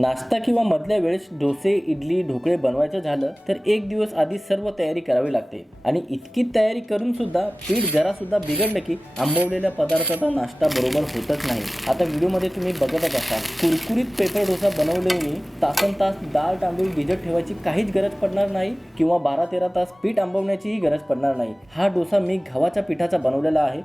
नाश्ता किंवा मधल्या वेळेस डोसे इडली ढोकळे बनवायचं झालं तर एक दिवस आधी सर्व तयारी करावी लागते. आणि इतकी तयारी करून सुद्धा पीठ जरा सुद्धा बिघडलं की आंबवलेल्या पदार्थाचा नाश्ता बरोबर होतच नाही. आता व्हिडिओमध्ये तुम्ही बघतच असाल. कुरकुरीत पेपर डोसा बनवल्याने तासन तास डाळ तांदूळ भिजत ठेवायची काहीच गरज पडणार नाही किंवा बारा तेरा तास पीठ आंबवण्याचीही गरज पडणार नाही. हा डोसा मी गव्हाच्या पिठाचा बनवलेला आहे.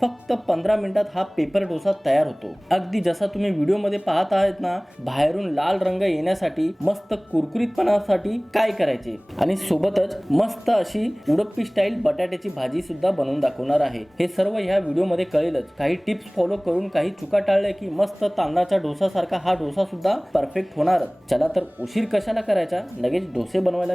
फक्त पंधरा मिनिटात हा पेपर डोसा तयार होतो. अगदी जसा तुम्ही व्हिडिओमध्ये पाहत आहात ना बाहेरून लाल रंग येण्यासाठी मस्त कुरकुरीतपणासाठी काय करायचे? आणि सोबतच मस्त अशी उडप्पी स्टाईल बटाट्याची भाजी सुद्धा बनवून दाखवणार आहे. हे सर्व ह्या व्हिडिओमध्ये कळेलच. काही टिप्स फॉलो करून काही चुका टाळल्या की मस्त तांदळाच्या डोसासारखा हा डोसा सुद्धा परफेक्ट होणारच. चला तर उशीर कशाला करायचा? लगेच डोसे बनवायला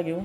घेऊ.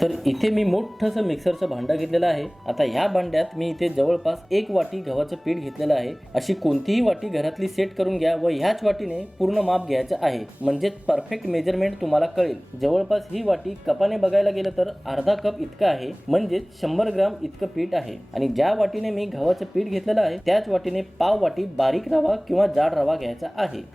तर इथे मी मोठंसं मिक्सरचं भांडं घेतलेलं आहे. आता ह्या भांड्यात मी इथे जवळपास एक वाटी गव्हाचं पीठ घेतलेलं आहे. अशी कोणतीही वाटी घरातली सेट करून घ्या व ह्याच वाटीने पूर्ण माप घ्यायचं आहे. म्हणजेच परफेक्ट मेजरमेंट तुम्हाला कळेल. जवळपास ही वाटी कपाने बघायला गेलं तर अर्धा कप इतकं आहे. म्हणजेच शंभर ग्राम इतकं पीठ आहे. आणि ज्या वाटीने मी गव्हाचं पीठ घेतलेलं आहे त्याच वाटीने पाव वाटी बारीक रवा किंवा जाड रवा घ्यायचा आहे.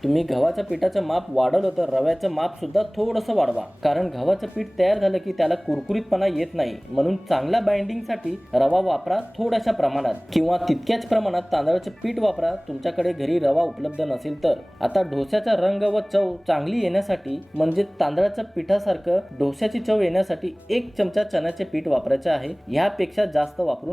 तुम्ही गव्हाच्या पिठाचं माप वाढवलं तर रव्याचं माप सुद्धा थोडंसं वाढवा. कारण गव्हाचं पीठ तयार झालं की त्याला कुरकुरीतपणा येत नाही. म्हणून चांगल्या बाइंडिंगसाठी रवा वापरा थोड्याशा प्रमाणात. किंवा तितक्याच प्रमाणात तांदळाचे पीठ वापरा. तुमच्याकडे घरी रवा उपलब्ध नसेल तर. आता ढोस्याचा रंग व चव चांगली येण्यासाठी म्हणजे तांदळाच्या पिठासारखं ढोस्याची चव येण्यासाठी एक चमचा चण्याचे पीठ वापरायचे आहे. ह्यापेक्षा जास्त वापरू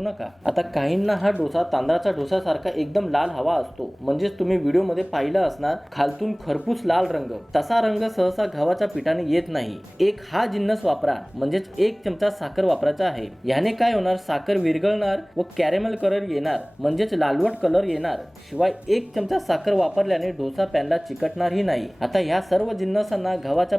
नका. आता काहींना हा डोसा तांदळाचा डोसासारखा एकदम लाल हवा असतो. म्हणजेच तुम्ही व्हिडिओमध्ये पाहिलं असणार खालतून खरपूस लाल रंग. तसा रंग सहसा गव्हाच्या पिठाने येत नाही. एक हा जिन्नस वापरा. म्हणजेच एक एक चमचा साखर वापरायचा आहे. याने काय होणार? साखर विरघळणार व कॅरेमल कलर येणार म्हणजेच लालवट कलर येणार. शिवाय एक चमचा साखर वापरल्याने डोसा पॅनला चिकटणारही नाही. आता ह्या सर्व जिन्नसांना गव्हाच्या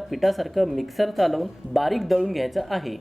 पिठासारखं मिक्सर चालवून बारीक दळून घ्यायचं आहे.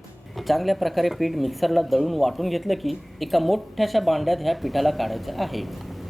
चांगल्या प्रकारे पीठ मिक्सरला दळून वाटून घेतलं की एका मोठ्याशा भांड्यात ह्या पिठाला काढायचं आहे.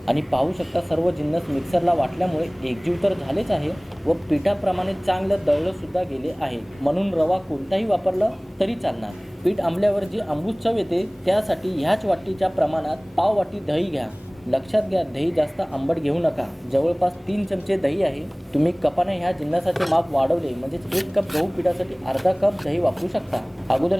आणि पाहू शकता सर्व जिन्नस मिक्सरला वाटल्यामुळे एकजीव तर झालेच आहे व पिठाप्रमाणे चांगलं दळलंसुद्धा गेले आहे. म्हणून रवा कोणताही वापरला तरी चालणार. पीठ आंबल्यावर जी आंबूस चव येते त्यासाठी ह्याच वाटीच्या प्रमाणात पाव वाटी दही घ्या. लक्षात घ्या दही जास्त आंबट घेऊ नका. जवळपास तीन चमचे दही आहे. तुम्ही कपाने ह्या जिन्नसाचे माप वाढवले म्हणजेच एक कप गहू पिठासाठी अर्धा कप दही वापरू शकता. अगोदर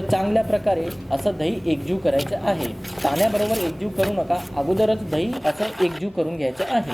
चांगल्या प्रकारे असं दही एकजीव करायचं आहे. पाण्याबरोबर एकजीव करू नका. अगोदरच दही असं एकजीव करून घ्यायचं आहे.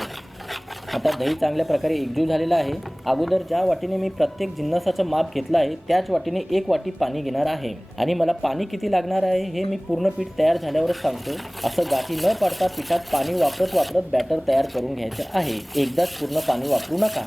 आता दही चांगल्या प्रकारे एकजीव झालेला आहे. अगोदर ज्या वाटीने मी प्रत्येक जिन्नसाचं माप घेतलं आहे त्याच वाटीने एक वाटी पाणी घेणार आहे. आणि मला पाणी किती लागणार आहे हे मी पूर्ण पीठ तयार झाल्यावरच सांगतो. असं गाठी न पाडता पिठात पाणी वापरत वापरत बॅटर तयार करून घ्यायचं आहे. एकदाच पूर्ण पाणी वापरू नका.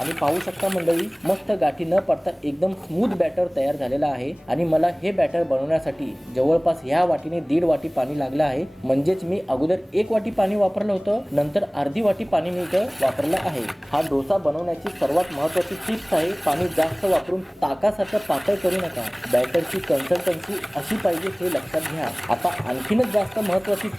आणि पाहू शकता मंडळी मस्त गाठी न पडता एकदम स्मूथ बॅटर तयार झालेला आहे. आणि मला हे बॅटर बनवण्यासाठी जवळपास ह्या वाटीने दीड वाटी पाणी लागलं आहे. म्हणजेच मी अगोदर एक वाटी पाणी वापरलं होतं नंतर अर्धी वाटी पाणी मी इथं वापरलं आहे. हा डोसा बनवण्याची सर्वात महत्त्वाची टिप्स आहे पाणी जास्त वापरून ताकासारखं पातळ करू नका. बॅटरची कन्सल्टन्सी अशी पाहिजे हे लक्षात घ्या. आता आणखीनच जास्त महत्त्वाची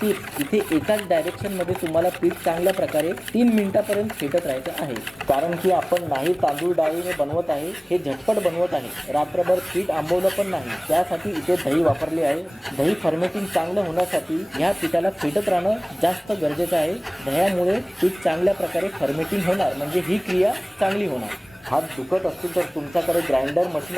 टिप इथे एकाच डायरेक्शनमध्ये तुम्हाला पीठ चांगल्या प्रकारे तीन मिनिटापर्यंत फेटत राहायचं आहे. कारण की आपण नाही तांदूळ डाळीने बनवत आहे हे झटपट बनवत आहे. रात्रभर पीठ आंबवलं पण नाही. त्यासाठी इथे दही वापरले आहे. दही फर्मेटिंग चांगलं होण्यासाठी ह्या पिठाला फेटत राहणं जास्त गरजेचं आहे. दह्यामुळे पीठ चांगल्या प्रकारे फर्मेटिंग होणार म्हणजे ही क्रिया चांगली होणार. हात दुखत असतील तर तुमच्याकडे ग्राइंडर मशीन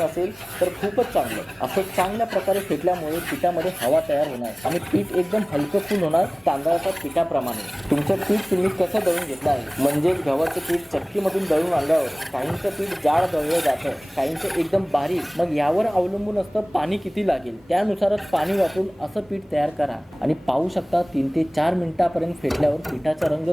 असेल तर खूपच चांगलं. असं चांगल्या प्रकारे फेटल्यामुळे पिठामध्ये हवा तयार होणार आणि पीठ एकदम हलकं फुल होणार तांदळाच्या पिठाप्रमाणे. तुमचं पीठ तुम्ही कसं दळून घेतलं आहे? म्हणजे गव्हाचं पीठ चक्कीमधून दळून आणल्यावर काहींचं पीठ जाड दळलं जातं काहींचं एकदम बारीक. मग यावर अवलंबून असतं पाणी किती लागेल? त्यानुसारच पाणी वापरून असं पीठ तयार करा. आणि पाहू शकता तीन ते चार मिनिटापर्यंत फेटल्यावर पिठाचा रंग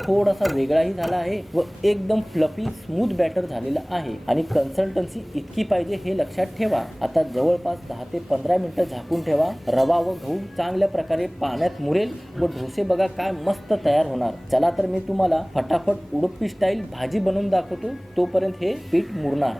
थोडासा वेगळाही झाला आहे व एकदम फ्लफी स्मूथ बॅटर झालेला आहे आणि कन्सल्टन्सी इतकी पाहिजे हे लक्षात ठेवा. आता जवळपास दहा ते पंधरा मिनिटं झाकून ठेवा. रवा व गहू चांगल्या प्रकारे पाण्यात मुरेल व ढोसे बघा काय मस्त तयार होणार. चला तर मी तुम्हाला फटाफट उडुपी स्टाईल भाजी बनवून दाखवतो. तोपर्यंत हे पीठ मुरणार.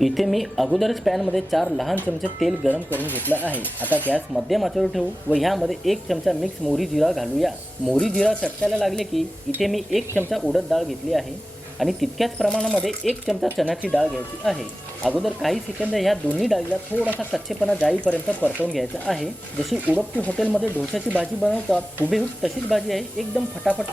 इथे मी अगोदरच पॅनमध्ये चार लहान चमचे तेल गरम करून घेतलं आहे. आता गॅस मध्यम आचेवर ठेवू व ह्यामध्ये एक चमचा मिक्स मोहरी जिरा घालूया. मोहरी जिरा चटकायला लागले की इथे मी एक चमचा उडद डाळ घेतली आहे. आणि तितक्याच प्रमाणामध्ये एक चमचा चण्याची डाळ घ्यायची आहे. अगोदर काही सेकंद ह्या दोन्ही डाळीला थोडासा कच्चेपणा जाईपर्यंत परतवून घ्यायचा आहे. जशी उडपती हॉटेलमध्ये डोश्याची भाजी बनवतात हुबेहूब तशीच भाजी आहे एकदम फटाफट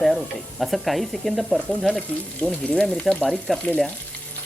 तयार होते. असं काही सेकंद परतवून झालं की दोन हिरव्या मिरच्या बारीक कापलेल्या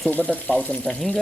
सोबतच पाव चमचा हिंग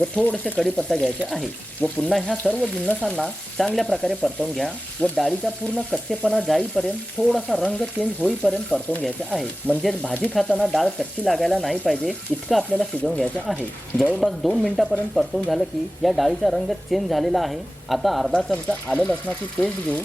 व थोडेसे कढीपत्ता घ्यायचे आहे. व पुन्हा ह्या सर्व जिन्नसांना चांगल्या प्रकारे परतवून घ्या व डाळीचा पूर्ण कच्चेपणा जाईपर्यंत थोडासा रंग चेंज होईपर्यंत परतवून घ्यायचा आहे. म्हणजेच भाजी खाताना डाळ कच्ची लागायला नाही पाहिजे इतकं आपल्याला शिजवून घ्यायचं आहे. जवळपास दोन मिनिटापर्यंत परतवून झालं की या डाळीचा रंग चेंज झालेला आहे. आता अर्धा चमचा आलं लसणाची पेस्ट घेऊ.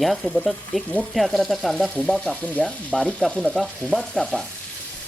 यासोबतच एक मोठ्या आकाराचा कांदा हुबा कापून घ्या. बारीक कापू नका हुबाच कापा.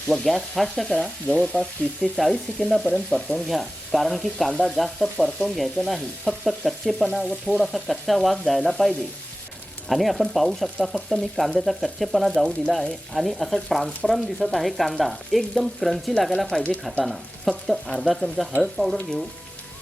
व गॅस फास्ट करा. जवळपास तीस ते चाळीस सेकंदापर्यंत परतवून घ्या. कारण की कांदा जास्त परतवून घ्यायचा नाही. फक्त कच्चेपणा व थोडासा कच्चा वास जायला पाहिजे. आणि आपण पाहू शकता फक्त मी कांद्याचा कच्चेपणा जाऊ दिला आहे आणि असं ट्रान्सपरंट दिसत आहे कांदा. एकदम क्रंची लागायला पाहिजे खाताना. फक्त अर्धा चमचा हळद पावडर घेऊ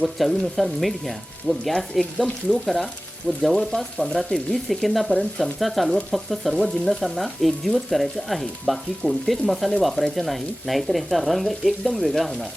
व चवीनुसार मीठ घ्या व गॅस एकदम स्लो करा. व जवळपास पंधरा ते वीस सेकंदापर्यंत चमचा चालवत फक्त सर्व जिन्नसांना एकजीवच करायचं आहे. बाकी कोणतेच मसाले वापरायचे नाही नाहीतर ह्याचा रंग एकदम वेगळा होणार.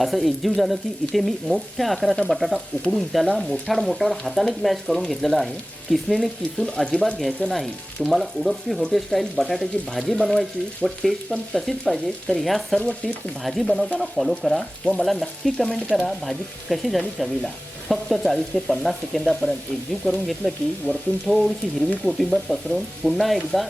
असं एकजीव झालं की इथे मी मोठ्या आकाराचा बटाटा उकडून त्याला मोठाड मोठाड हातानेच मॅश करून घेतलेला आहे. किसणीने किसून अजिबात घ्यायचं नाही. तुम्हाला उडप्पी हॉटेल स्टाईल बटाट्याची भाजी बनवायची व टेस्ट पण तशीच पाहिजे तर ह्या सर्व टिप्स भाजी बनवताना फॉलो करा व मला नक्की कमेंट करा भाजी कशी झाली चवीला. फक्त चाळीस ते पन्नास सेकंदापर्यंत एकजीव करून घेतलं की वरतून थोडीशी हिरवी कोथिंबर पसरवून पुन्हा एकदा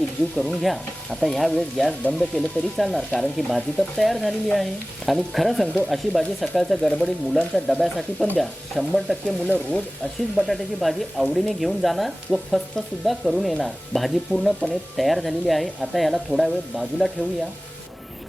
एकजीव करून घ्या. आता ह्या वेळेस गॅस बंद केलं तरी चालणार कारण की भाजी तर तयार झालेली आहे. आणि खरं सांगतो अशी भाजी सकाळच्या गडबडीत मुलांच्या डब्यासाठी पण द्या. शंभर टक्के मुलं रोज अशीच बटाट्याची भाजी आवडीने घेऊन जाणार व फस्त सुद्धा करून येणार. भाजी पूर्णपणे तयार झालेली आहे. आता याला थोडा वेळ बाजूला ठेवूया.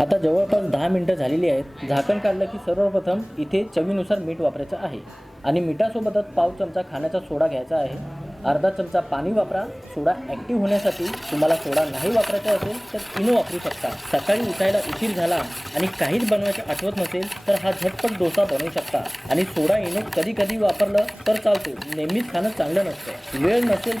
आता जवळपास दहा मिनटं झालेली आहेत. झाकण काढलं की सर्वप्रथम इथे चवीनुसार मीठ वापरायचं आहे. आणि मिठासोबतच पाव चमचा खाण्याचा सोडा घ्यायचा आहे. अर्धा चमचा पाणी वापरा. सोडा ॲक्टिव्ह होण्यासाठी तुम्हाला सोडा नाही वापरायचा असेल तर इनो वापरू शकता. सकाळी उठायला उशीर झाला आणि काहीच बनवायचं आठवत नसेल तर हा झटपट डोसा बनवू शकता. आणि सोडा इनो कधी कधी वापरलं तर चालतो. नेहमीच खाणं चांगलं नसतं. वेळ नसेल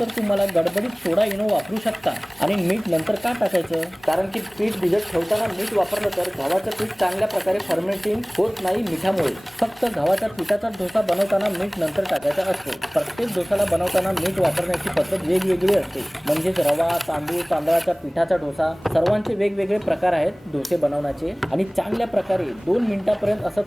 तर तुम्हाला गडबडीत सोडा इनो वापरू शकता. आणि मीठ नंतर का टाकायचं? कारण की पीठ भिजत ठेवताना मीठ वापरलं तर गव्हाचं पीठ चांगल्या प्रकारे फर्मेंटिंग होत नाही मिठामुळे. फक्त गव्हाच्या पिठाचा डोसा बनवताना मीठ नंतर टाकायचा असतो. प्रत्येक डोसाला बनवताना मीठ वापरण्याची पद्धत वेगवेगळी असते. म्हणजेच रवा तांदूळ तांदळाच्या पिठाचा डोसा सर्वांचे वेगवेगळे प्रकार आहेत डोसे बनवण्याचे. आणि चांगल्या प्रकारे दोन मिनिटापर्यंत असं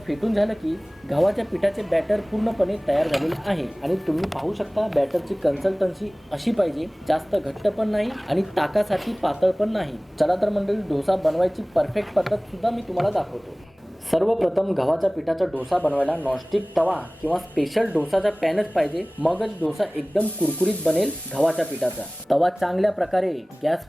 फेटून झालं की गव्हाच्या पिठाचे बॅटर पूर्णपणे तयार झालेले आहे. आणि तुम्ही पाहू शकता बॅटरची कन्सल्टन्सी अशी पाहिजे जास्त घट्ट पण नाही आणि ताकासाठी पातळ पण नाही. चला तर मंडळी डोसा बनवायची परफेक्ट पद्धत सुद्धा मी तुम्हाला दाखवतो. सर्वप्रथम गव्हाच्या पिठाचा डोसा बनवायला नॉनस्टिक तवा किंवा स्पेशल डोसाचा पॅनच पाहिजे. मगच डोसा एकदम कुरकुरीत बनेल गव्हाच्या पिठाचा. तवा चांगल्या प्रकारे गॅस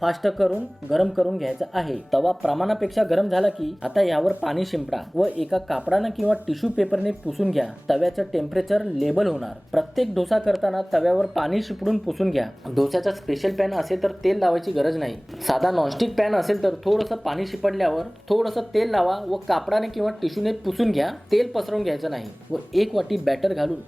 फास्ट करून गरम करून घ्यायचा आहे. तवा प्रमाणापेक्षा गरम झाला की आता यावर पाणी शिंपडा व एका कापडानं किंवा टिश्यू पेपरने पुसून घ्या. तव्याचं टेम्परेचर लेबल होणार. प्रत्येक डोसा करताना तव्यावर पाणी शिपडून पुसून घ्या. डोस्याचा स्पेशल पॅन असेल तर तेल लावायची गरज नाही. साधा नॉनस्टिक पॅन असेल तर थोडंसं पाणी शिपडल्यावर थोडंसं तेल लावा व कापडाने किंवा टिश्यूने पुसून घ्या तेल पसरवून घ्यायचं नाही. व एक वाटी बॅटर घालून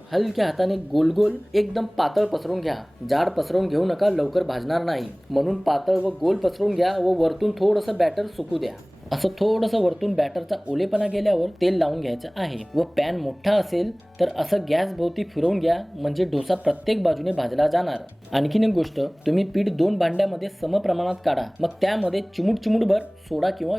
हलक्या हाताने गोल गोल एकदम पातळ पसरवून घ्या. जाड पसरवून घेऊ नका लवकर भाजणार नाही. म्हणून पातळ व गोल पसरवून घ्या व वरतून थोडंसं बॅटर सुकू द्या. असं थोडंसं वरतून बॅटरचा ओलेपणा गेल्यावर तेल लावून घ्यायचं आहे. व पॅन मोठा असेल तर असं गॅस भोवती फिरवून घ्या म्हणजे डोसा प्रत्येक बाजूने भाजला जाणार. आणखीन एक गोष्ट तुम्ही पीठ दोन भांड्यामध्ये सम प्रमाणात काढा. मग त्यामध्ये चिमूट चिमूटभर सोडा किंवा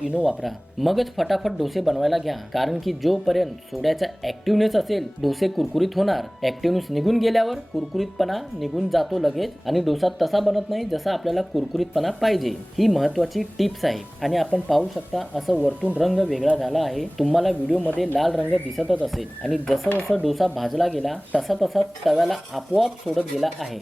इनो वापरा. मगच फटाफट डोसे बनवायला घ्या. कारण की जोपर्यंत सोड्याचा ऍक्टिव्हनेस असेल डोसे कुरकुरीत होणार. ऍक्टिव्हनेस निघून गेल्यावर कुरकुरीतपणा निघून जातो लगेच आणि डोसा तसा बनत नाही जसा आपल्याला कुरकुरीतपणा पाहिजे. ही महत्वाची टिप्स आहे. आणि आपण पाहू शकतो असं वरतून रंग वेगळा झाला आहे. तुम्हाला व्हिडिओमध्ये लाल रंग दिसतच असेल. आणि जसं जसं डोसा भाजला गेला तसा तसा तव्याला आपोआप सोडत गेला आहे.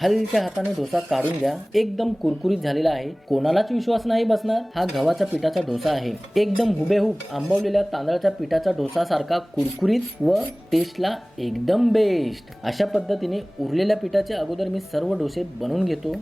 हलक्या हाताने डोसा काढून घ्या. एकदम कुरकुरीत झालेला आहे. कोणालाच विश्वास नाही बसणार. हा गव्हाच्या पिठाचा डोसा आहे. एकदम हुबेहूब आंबवलेल्या तांदळाच्या पिठाचा डोसा सारखा कुरकुरीत व टेस्टला एकदम बेस्ट अशा पद्धतीने उरलेल्या पिठाच्या अगोदर मी सर्व डोसे बनवून घेतो.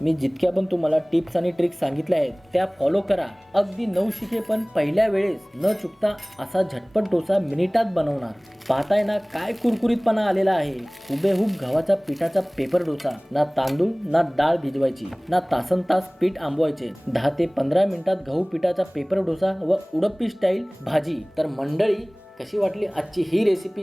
मी जितक्या पण तुम्हाला टिप्स आणि ट्रिक्स सांगितल्या आहेत त्या फॉलो करा. अगदी नवशिके पण पहिल्या वेळेस न चुकता असा झटपट डोसा मिनिटात बनवणार. पाहताय ना काय कुरकुरीतपणा आलेला आहे. हुबेहूब गव्हाच्या पिठाचा पेपर डोसा ना तांदूळ ना डाळ भिजवायची ना तासन तास पीठ आंबवायचे. दहा ते पंधरा मिनिटात गहू पिठाचा पेपर डोसा व उडप्पी स्टाईल भाजी. तर मंडळी कशी वाटली आजची ही रेसिपी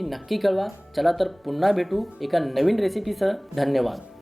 नक्की कळवा. चला तर पुन्हा भेटू एका नवीन रेसिपीसह धन्यवाद.